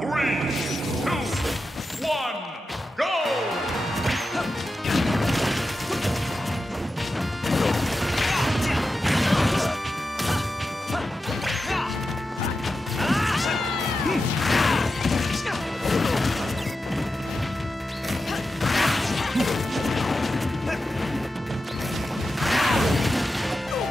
Three, two, one.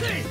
Yeah.